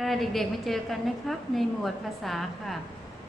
ค่ะเด็กๆมาเจอกันนะครับ ในหมวดภาษาค่ะ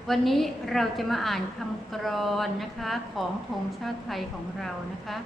วันนี้เราจะมาอ่านคำกรอนนะคะของธงชาติไทยของเรานะคะ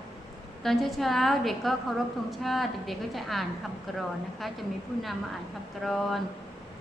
ตอนเช้าๆเด็กก็เคารพธงชาติ เด็กๆก็จะอ่านคำกรอนนะคะ จะมีผู้นำมาอ่านคำกรอน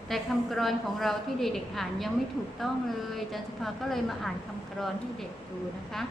แต่คำกรอนของเราที่เด็กๆอ่านยังไม่ถูกต้องเลยอาจารย์สุภาก็เลยมาอ่านคำกรอนให้เด็กดูนะคะ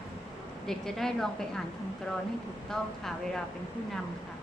เด็กจะได้ลองไปอ่านคำกรอนให้ถูกต้องค่ะเวลาเป็นผู้นำค่ะ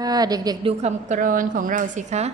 ค่ะเด็กๆดูคำกรอนของเราสิคะ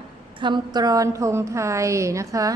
คำกรอนธงไทยนะคะ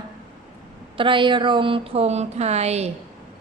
ไตรรงธงไทย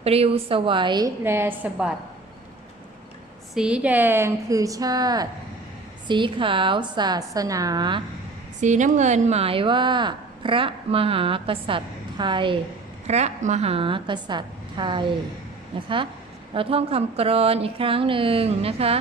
ปลิวสวัยแลสบัด สีแดงคือชาติ สีขาวศาสนา สีน้ำเงินหมายว่า พระมหากษัตริย์ไทย พระมหากษัตริย์ไทยนะคะ เราท่องคำกรอนอีกครั้งหนึ่งนะคะ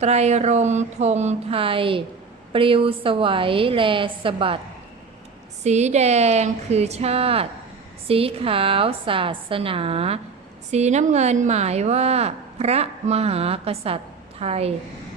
ไตรรงธงไทย ปลิวสวัยแลสบัด สีแดงคือชาติ สีขาวศาสนา สีน้ำเงินหมายว่า พระมหากษัตริย์ไทย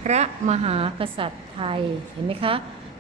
พระมหากษัตริย์ไทย เห็นไหมคะ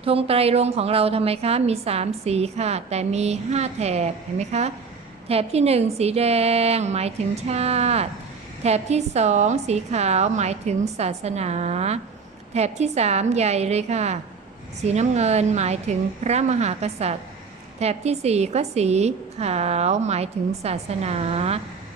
ธงไตรรงของเราทำไมคะ มีสามสีค่ะ แต่มีห้าแถบ เห็นไหมคะ แถบที่หนึ่งสีแดง หมายถึงชาติ แถบที่สองสีขาวหมายถึงศาสนา แถบที่สามใหญ่เลยค่ะ สีน้ำเงินหมายถึงพระมหากษัตริย์ แถบที่สี่ก็สีขาวหมายถึงศาสนา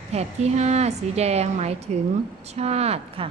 แถบที่ห้าสีแดงหมายถึงชาติค่ะ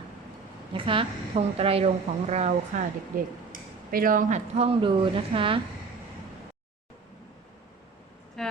นะคะธงไตรรงของเราค่ะเด็กๆ ไปลองหัดท่องดูนะคะ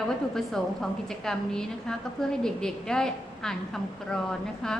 วัตถุประสงค์ของกิจกรรมนี้นะคะ ก็เพื่อให้เด็กๆได้อ่านคำกรอนนะคะ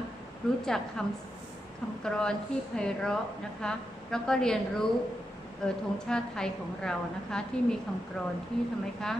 รู้จักคำคำกรอนที่ไพเราะนะคะ แล้วก็เรียนรู้ธงชาติไทยของเรานะคะ ที่มีคำกรอนที่ทำไมคะ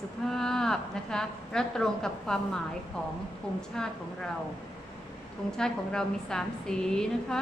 สุภาพนะคะ และตรงกับความหมายของธงชาติของเราธงชาติของเรามีสามสีนะคะ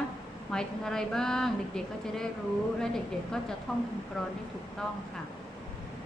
หมายถึงอะไรบ้าง เด็กๆก็จะได้รู้และเด็กๆก็จะท่องคำกรอนได้ถูกต้องค่ะ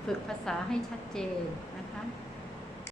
ฝึกภาษาให้ชัดเจนนะคะ